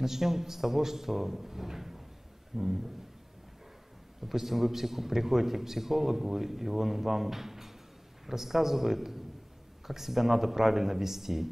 Начнем с того, что, допустим, вы психо, приходите к психологу, и он вам рассказывает, как себя надо правильно вести.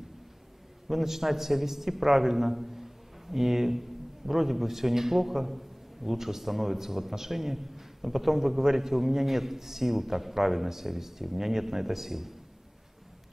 Вы начинаете себя вести правильно, и вроде бы все неплохо, лучше становится в отношениях, но потом вы говорите, у меня нет сил так правильно себя вести, у меня нет на это сил.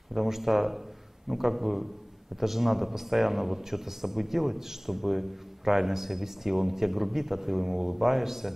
Потому что, ну как бы, это же надо постоянно вот что-то с собой делать, чтобы правильно себя вести. Он тебе грубит, а ты ему улыбаешься.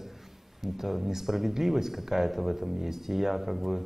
Это несправедливость какая-то в этом есть. И я как бы,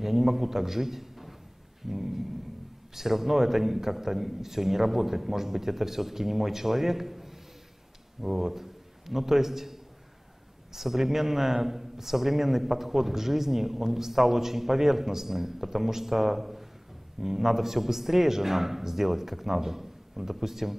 я не могу так жить. Все равно это как-то все не работает. Может быть, это все-таки не мой человек. Вот. Ну, то есть, современная, современный подход к жизни, он стал очень поверхностным, потому что надо все быстрее же нам сделать, как надо. Допустим,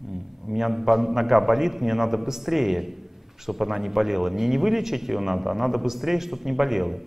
у меня нога болит, мне надо быстрее, чтобы она не болела. Мне не вылечить ее надо, а надо быстрее, чтобы не болела.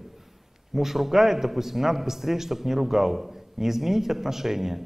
Муж ругает, допустим, надо быстрее, чтобы не ругал. Не изменить отношения,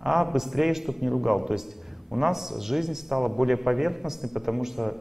а быстрее, чтобы не ругал. То есть у нас жизнь стала более поверхностной, потому что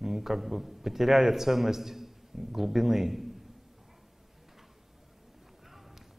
ну, как бы потеряли ценность глубины.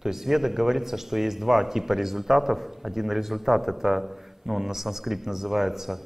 То есть в ведах говорится, что есть два типа результатов. Один результат это, ну, на санскрите называется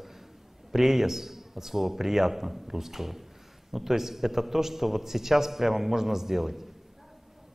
преяс, от слова приятно русского. Ну, то есть это то, что вот сейчас прямо можно сделать.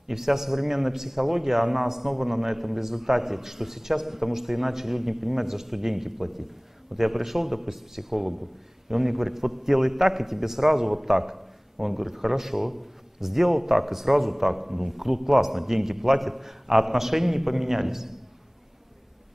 И вся современная психология, она основана на этом результате, что сейчас, потому что иначе люди не понимают, за что деньги платить. Вот я пришел, допустим, к психологу, и он мне говорит, вот делай так, и тебе сразу вот так. Он говорит, хорошо. Сделал так и сразу так. Ну, круто, классно, деньги платит, а отношения не поменялись.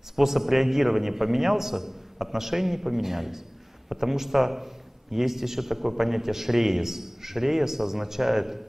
Способ реагирования поменялся, отношения не поменялись. Потому что есть еще такое понятие шреес. Шреес означает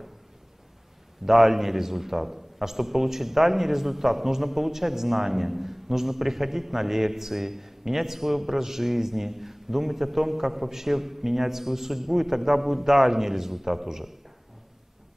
дальний результат. А чтобы получить дальний результат, нужно получать знания, нужно приходить на лекции, менять свой образ жизни, думать о том, как вообще менять свою судьбу, и тогда будет дальний результат уже.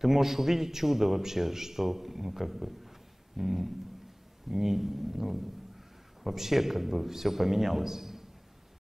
Ты можешь увидеть чудо вообще, что ну, как бы не, ну, вообще как бы все поменялось.